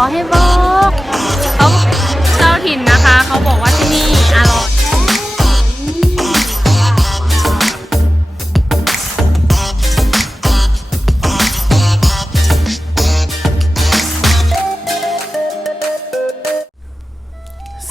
อให้บอกเขาเจ้าถิ่นนะคะ เขาบอกว่าที่นี่อร่อย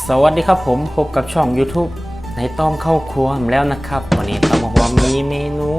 สวัสดีครับผมพบกับช่อง YouTube ในต้อมเข้าครัวแล้วนะครับ วันนี้ต้องบอกว่ามีเมนู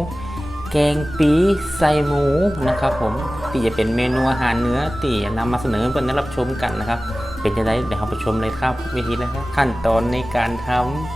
แกงปีใส่หมูนะครับผม ที่จะเป็นเมนูอาหารเนื้อที่จะนำมาเสนอเพื่อนได้รับชมกันนะครับ เป็นจะได้เดี๋ยวเราไปชมเลยครับวิธีและขั้นตอนในการท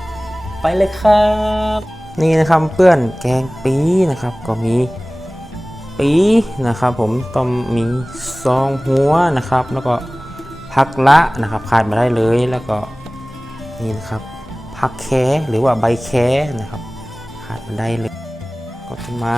ำไปเลยครับ นี่นะครับเพื่อนแกงปีนะครับ ก็มีปีนะครับผมต้องมีซองหัวนะครับ แล้วก็ผักละนะครับขาดมาได้เลยแล้วก็นี่นะครับผักแคหรือว่าใบแคนะครับขาดมาได้เลย ก็จะมา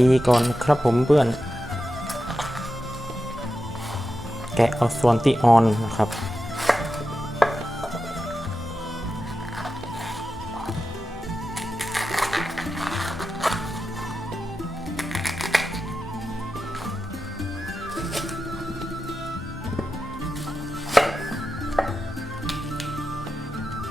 ปีก่อนครับผมเพื่อน แกะเอาส่วนที่ออนนะครับ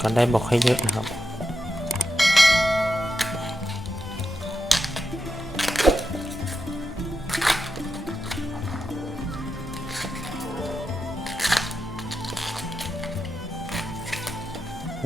ก่อนได้บอกให้เยอะนะครับ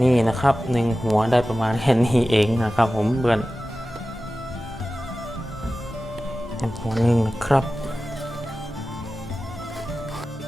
นี่นะครับหนึ่งหัวได้ประมาณแค่นี้เองนะครับ ผมเบื่อนหนึ่งหัวหนึ่งนะครับ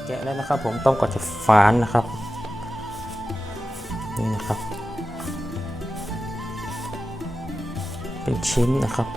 แกะแล้วนะครับผมต้องก่อนจะฝานนะครับ เป็นชิ้นนะครับ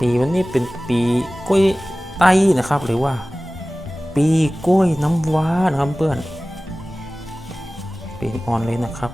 ปีวันนี้เป็นปีกล้วยไต้นะครับหรือว่า ปีกล้วยน้ำว้านะครับเพื่อนปีอ่อนเลยนะครับ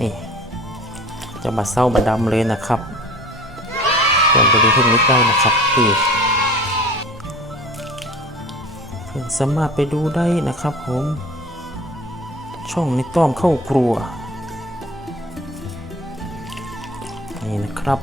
นี่จะบาเศร้าบาดำเลยนะครับเพื่อนไปดูเทคนิคได้นะครับตีเพื่อนสามารถไปดูได้นะครับผม ช่องในต้อมเข้าครัว นี่นะครับ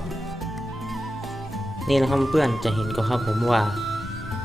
นี่นะครับเพื่อนจะเห็นก็ครับผมว่า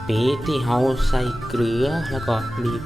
ปีที่เฮาใส่เกลือแล้วก็บีบ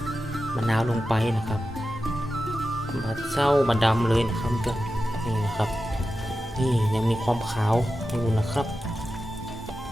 มะนาวลงไปนะครับ บาดเศร้าบาดำเลยนะครับเพื่อนนี่นะครับ นี่ยังมีความขาวอยู่นะครับ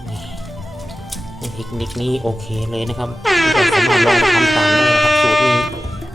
นี่เทคนิคนี้โอเคเลยนะครับทุกคนสามารถลองทำตามได้นะครับสูตรนี้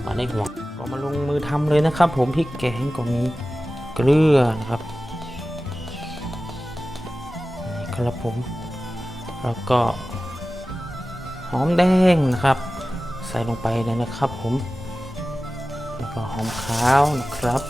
มาได้หัวก็มาลงมือทำเลยนะครับ ผมพริกแกงก็มีเกลือนะครับนี่ครับผมแล้วก็หอมแดงนะครับ ใส่ลงไปเลยนะครับผม แล้วก็หอมขาวนะครับ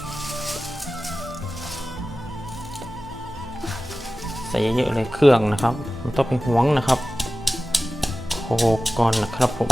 ใส่เยอะๆเลยเครื่องนะครับ มันต้องเป็นหวงนะครับโขกก่อนนะครับผม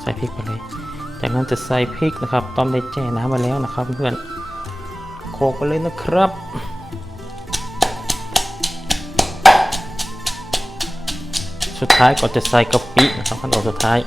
ใส่พริกไปเลย จากนั้นจะใส่พริกนะครับ ต้อมได้แจ้น้ำมาแล้วนะครับเพื่อนโขกไปเลยนะครับ สุดท้ายก็จะใส่กะปินะครับขั้นตอนสุดท้าย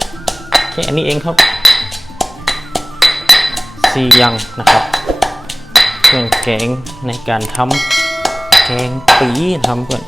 แค่อันนี้เองครับสี่อย่างนะครับเครื่องแกงในการทำแกงปีทำเพื่อน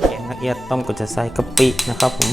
แกงละเอียดต้มก็จะใส่กะปินะครับผม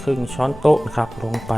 ครึ่งช้อนโต๊ะนะครับลงไป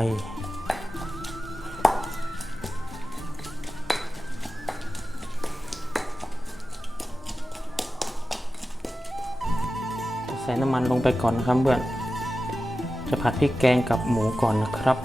ใส่น้ำมันลงไปก่อนนะครับเพื่อน จะผัดพริกแกงกับหมูก่อนนะครับ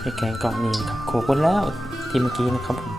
พริกแกงก่อนนี่นะครับโขลกแล้วที่เมื่อกี้นะครับผม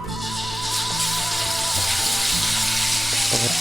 เปิด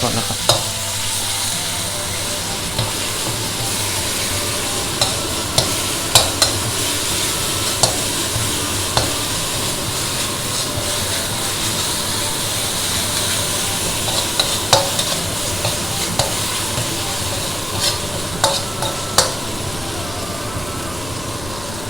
ก่อนนะครับ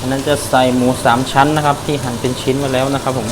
อันนั้นจะใส่หมูสามชั้นนะครับ ที่หั่นเป็นชิ้นมาแล้วนะครับ ผม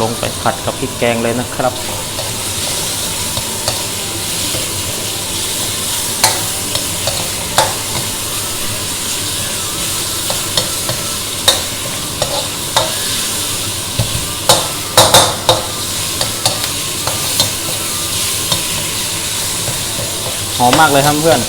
ลงไปผัดกับพริกแกงเลยนะครับหอมมากเลยครับเพื่อน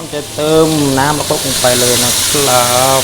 อมจะเติมน้ำแล้วก็ลงไปเลยนะครับ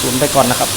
ตุนไปก่อนนะครับ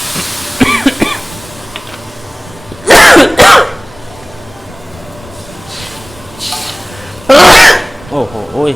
โอ้โหอ้ย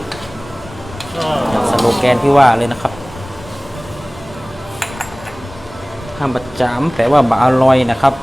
อย่างสโลแกนที่ว่าเลยนะครับห้ามประจำแปลว่าบาอร่อยนะครับ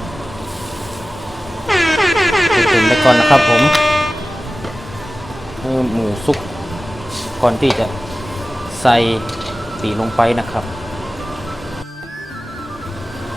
อนนะครับผมเพิ่มหมูสุกก่อนที่จะใส่ปีลงไปนะครับ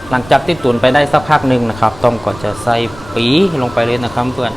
หลังจากที่ตุ๋นไปได้สักพักหนึ่งนะครับ ต้อมก็จะใส่ปีลงไปเลยนะครับเพื่อน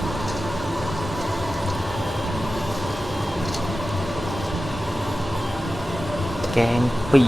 แกงปี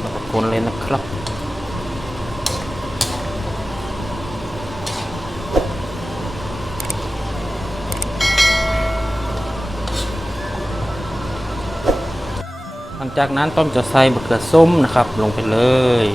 แล้วก็คนเลยนะครับ จากนั้นต้อมจะใส่มะเขือส้มนะครับ ลงไปเลย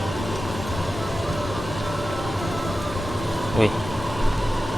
อุ้ย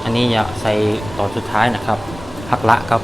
อันนี้อยากใส่ตอนสุดท้ายนะครับผักละครับ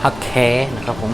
ผักแคนะครับผม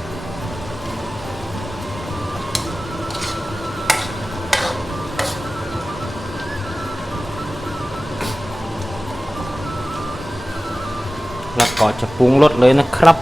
แล้วก็จะปรุงรสเลยนะครับ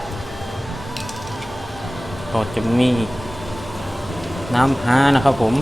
ก็จะมี น้ำฮานะครับผม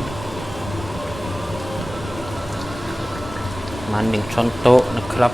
มาหนึ่งช้อนโต๊ะนะครับ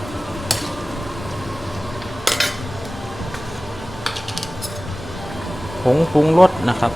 ผงปรุงรสนะครับ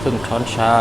ครึ่งช้อนชา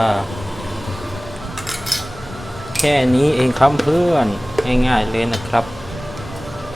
แค่นี้เองครับเพื่อน ง่ายๆเลยนะครับ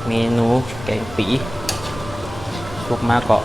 เมนูแกงปีลกมาก็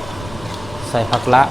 ใส่ผักละ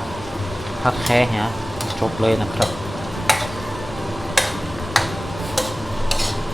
ผักแค่ฮะจบเลยนะครับ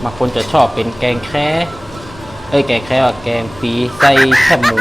างคนจะชอบเป็นแกงแค่เอ้ยแกงแค่ว่าแกงปีใส่แคบหมู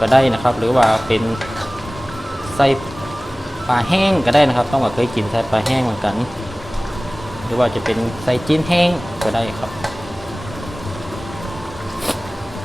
ก็ได้นะครับ หรือว่าเป็นใส่ปลาแห้งก็ได้นะครับ ต้องว่าเคยกินใส่ปลาแห้งเหมือนกัน หรือว่าจะเป็นใส่จิ้นแห้งก็ได้ครับ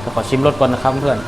ก็ขอชิมรสก่อนนะครับเพื่อน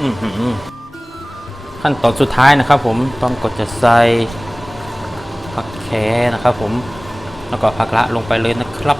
อื้อหือ ขั้นตอนสุดท้ายนะครับ ผมต้องกดจะใส่ผักแคนะครับ ผมแล้วก็ผักละลงไปเลยนะครับ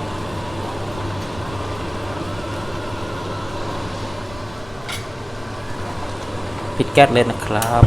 ปิดแก๊สเลยนะครับ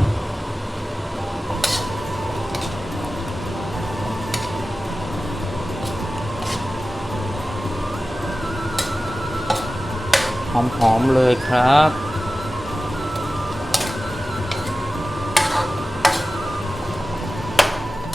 หอมๆเลยครับ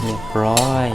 เรียบร้อย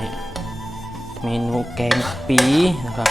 เมนูแกงปีนะครับ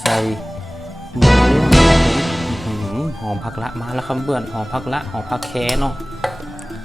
ใส่หมูนะครับผมอื้อหือมผักละมาแล้วครับเพื่อนหอมผักละหอมผักแคเนาะ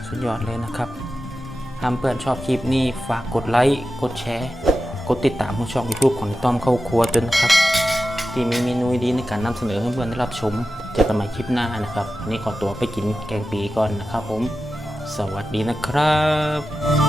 สุดยอดเลยนะครับถ้าเพื่อนชอบคลิปนี้ฝากกดไลค์กดแชร์ กดติดตามช่องยูทูบของต้อมเข้าครัวด้วยนะครับ ที่มีเมนูดีในการนำเสนอให้เพื่อนได้รับชมเจอกันใหม่คลิปหน้านะครับวันนี้ขอตัวไปกินแกงปีก่อนนะครับผม สวัสดีนะครับ